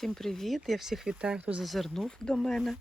Всім привіт! Я всіх вітаю, хто зазирнув до мене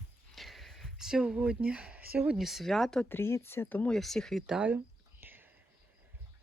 сьогодні. Сьогодні свято, трійця, тому я всіх вітаю.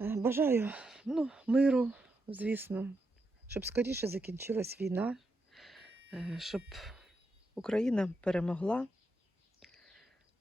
Е, Бажаю ну, миру, звісно, щоб скоріше закінчилась війна, е, щоб Україна перемогла.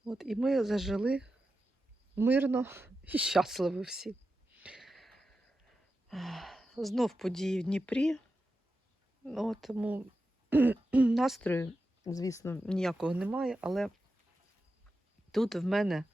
От, і ми зажили мирно і щасливо всі. Е, Знов події в Дніпрі. От тому настрою, звісно, ніякого немає, але тут в мене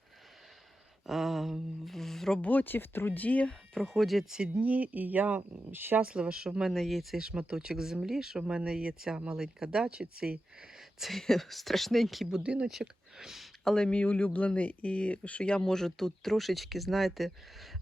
в роботі, в труді проходять ці дні, і я щаслива, що в мене є цей шматочок землі, що в мене є ця маленька дача, цей, цей страшненький будиночок, але мій улюблений, і що я можу тут трошечки, знаєте,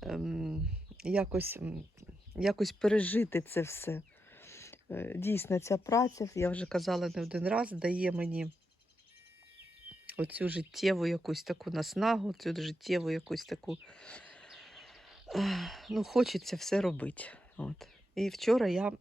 ем, якось, якось пережити це все. Е, Дійсно, ця праця, я вже казала не один раз, дає мені оцю життєву якусь таку наснагу, цю життєву якусь таку. Ну, хочеться все робити. От. І вчора я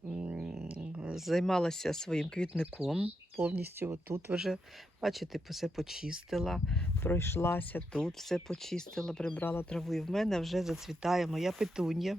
займалася своїм квітником повністю. От Тут вже, бачите, все почистила, пройшлася, тут все почистила, прибрала траву. І в мене вже зацвітає моя петунія.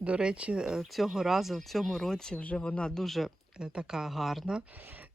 До речі, е, цього разу, в цьому році, вже вона дуже е, така гарна.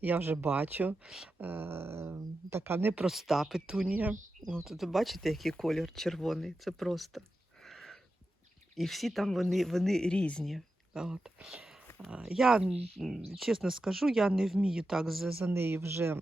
Я вже бачу. Е, така непроста петунія. Тут бачите, який колір червоний. Це просто. І всі там вони, вони різні. От. Я, чесно скажу, я не вмію так за, за неї вже.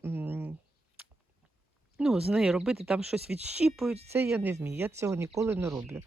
Ну, з нею робити там щось відщіпують, це я не вмію. Я цього ніколи не роблю.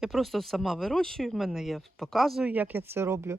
Я просто сама вирощую, в мене я показую, як я це роблю.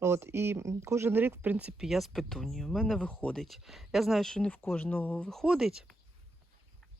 От, і кожен рік, в принципі, я з петунією. В мене виходить. Я знаю, що не в кожного виходить.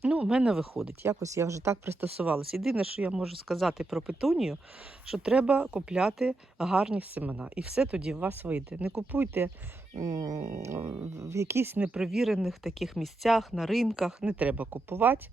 Ну, в мене виходить. Якось я вже так пристосувалася. Єдине, що я можу сказати про петунію, що треба купляти гарні семена. І все тоді у вас вийде. Не купуйте в якихось непровірених таких місцях, на ринках. Не треба купувати.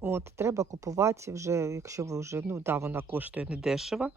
От, треба купувати вже, якщо ви вже, ну да, вона коштує недешево,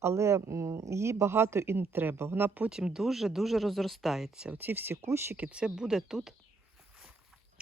але м, її багато і не треба. Вона потім дуже-дуже розростається. Оці всі кущики, це буде тут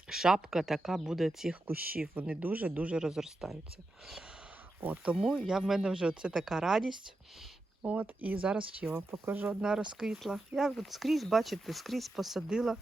шапка така буде цих кущів. Вони дуже-дуже розростаються. От, тому я в мене вже це така радість. От, і зараз ще вам покажу одна розквітла. Я от скрізь, бачите, скрізь посадила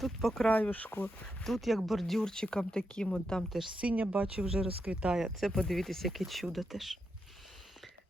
тут по краюшку, тут як бордюрчиком таким, от там теж синя бачу вже розквітає. Це подивіться, яке чудо теж.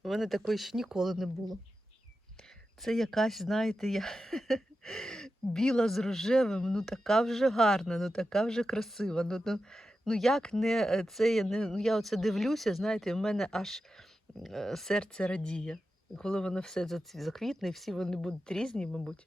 У мене такої ще ніколи не було. Це якась, знаєте, я біла з рожевим, ну така вже гарна, ну така вже красива. Ну, ну, ну як не е, це я не ну я оце дивлюся, знаєте, в мене аж е, серце радіє. Коли воно все заквітне, всі вони будуть різні, мабуть.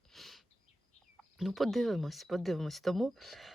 Ну, подивимось, подивимось. Тому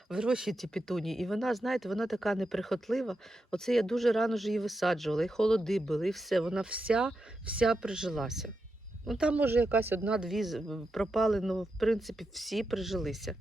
вирощуйте петунії. І вона, знаєте, вона така неприхотлива. Оце я дуже рано ж її висаджувала, і холоди були, і все. Вона вся, вся прижилася. Ну, там, може, якась одна-дві пропали, ну, в принципі, всі прижилися.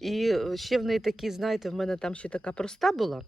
І е, ще в неї такі, знаєте, в мене там ще така проста була.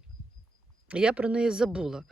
Я про неї забула.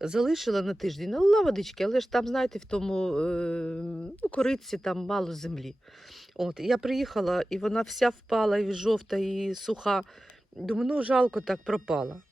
Залишила на тиждень, налила водички, але ж там, знаєте, в тому е, ну, кориці там мало землі. От, я приїхала, і вона вся впала, і жовта, і суха. Думаю, ну жалко так пропала.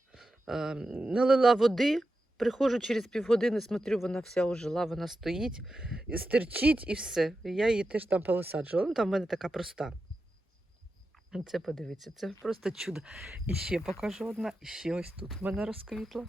Е, налила води, приходжу через півгодини, смотрю, вона вся ожила, вона стоїть, стерчить і все. Я її теж там повисаджувала. Ну, там в мене така проста. Це подивіться, це просто чудо. І ще покажу одна, і ще ось тут в мене розквітла.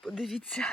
Подивіться,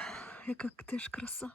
яка теж краса.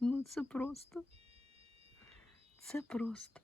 Ну це просто. Це просто.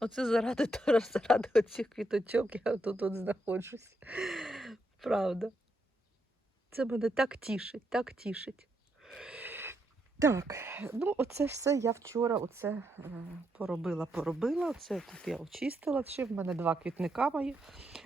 Оце заради того, заради оцих квіточок я тут от знаходжусь. Правда. Це мене так тішить, так тішить. Так, ну оце все я вчора оце е, поробила, поробила. Оце тут я очистила. Ще в мене два квітника мої.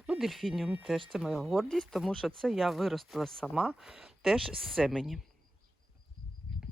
Ну, дельфініум теж це моя гордість, тому що це я виростила сама теж з семені.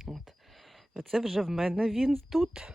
От. Це вже в мене він тут.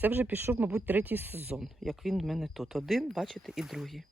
Це вже пішов, мабуть, третій сезон, як він в мене тут. Один, бачите, і другий.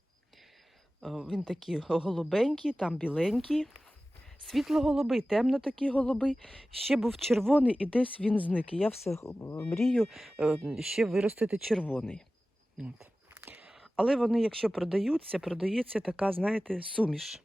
Е, Він такий голубенький, там біленький. Світло-голубий, темно такий голубий. Ще був червоний і десь він зник. Я все е, мрію е, ще виростити червоний. От. Але вони, якщо продаються, продається така, знаєте, суміш.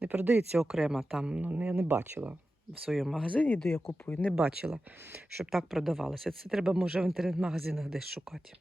Не продається окремо там. Ну, я не бачила в своєму магазині, де я купую, не бачила, щоб так продавалося. Це треба, може, в інтернет-магазинах десь шукати.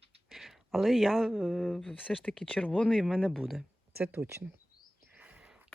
Але я е, все ж таки червоний в мене буде. Це точно.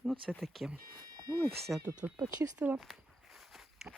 Ну, це таке. Ну і все. Тут от почистила.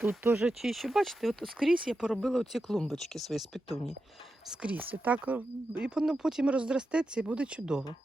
Тут теж чищу. Бачите, от скрізь я поробила оці клумбочки свої з петуні. Скрізь. Отак, е, і воно потім розростеться і буде чудово.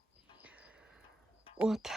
От.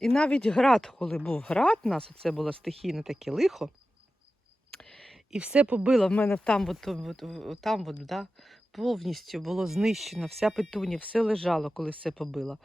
І навіть град, коли був град, у нас це було стихійне таке лихо. І все побило в мене там, от, от, там от, да, повністю було знищено, вся петуня, все лежало, коли все побило.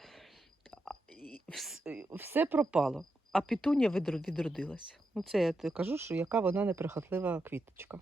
Все пропало, а петуня відродилася. Ну, це я кажу, що яка вона неприхотлива квіточка.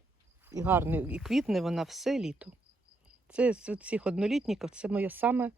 І гарна, і квітне вона все літо. Це з цих однолітників, це моє саме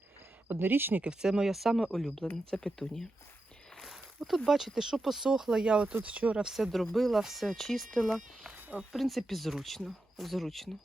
однорічників, це моє саме улюблене, це петунія. Отут бачите, що посохло, я отут вчора все дробила, все чистила. В принципі, зручно. зручно.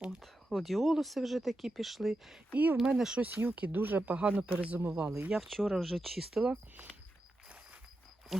От, гладіолуси вже такі пішли. І в мене щось юки дуже погано перезимували. Я вчора вже чистила.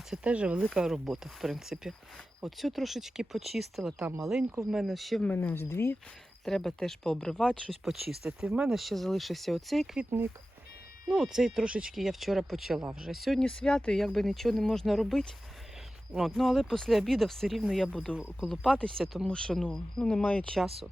Це теж велика робота, в принципі. Оцю трошечки почистила, там маленьку в мене, ще в мене ось дві. Треба теж пообривати, щось почистити. В мене ще залишився оцей квітник. Ну, цей трошечки я вчора почала вже. Сьогодні свято, і якби нічого не можна робити. От, ну, але після обіду все рівно я буду колупатися, тому що ну, ну, немає часу.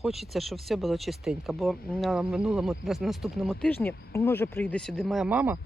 Хочеться, щоб все було чистенько, бо на минулому на наступному тижні може приїде сюди моя мама.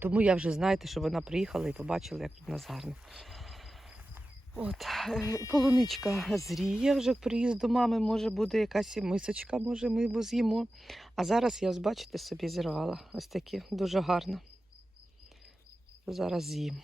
Тому я вже знаєте, що вона приїхала і побачила, як тут нас гарно. От, е, полуничка зріє вже приїзду мами, може буде якась мисочка, може ми його з'їмо. А зараз я, ось, бачите, собі зірвала. Ось такі дуже гарно. Зараз з'їм.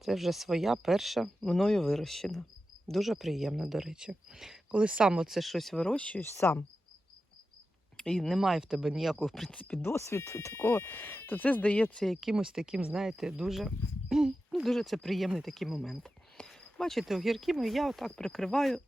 Це вже своя перша мною вирощена. Дуже приємно, до речі. Коли сам оце щось вирощуєш, сам, і немає в тебе ніякого, в принципі, досвіду такого, то це здається якимось таким, знаєте, дуже, ну, дуже це приємний такий момент. Бачите, огірки мої я отак прикриваю.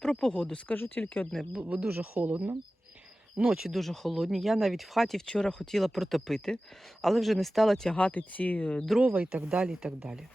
Про погоду скажу тільки одне, бо дуже холодно. Ночі дуже холодні. Я навіть в хаті вчора хотіла протопити, але вже не стала тягати ці е, дрова і так далі. і так далі.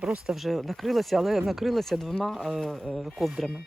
Просто вже накрилася, але накрилася двома е, е, ковдрами.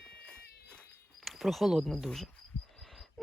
Прохолодно дуже.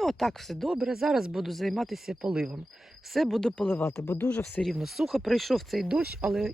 Ну, так, все добре. Зараз буду займатися поливом. Все буду поливати, бо дуже все рівно. Сухо прийшов цей дощ, але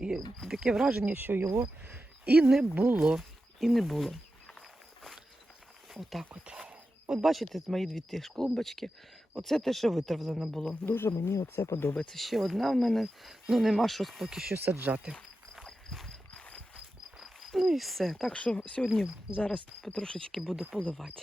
таке враження, що його і не було. І не було. Отак от. От бачите, мої дві тих клумбочки. Оце те, що витравлено було. Дуже мені оце подобається. Ще одна в мене, ну нема що поки що саджати. Ну і все. Так що сьогодні зараз потрошечки буду поливати.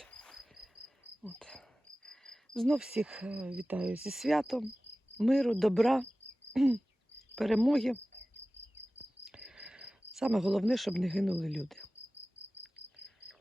От. Знов всіх е, вітаю зі святом, миру, добра, перемоги. Саме головне, щоб не гинули люди.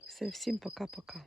Все, всім пока-пока.